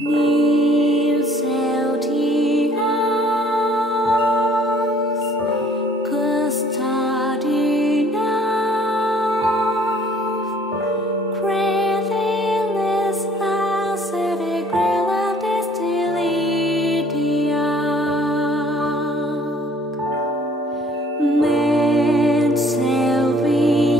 你。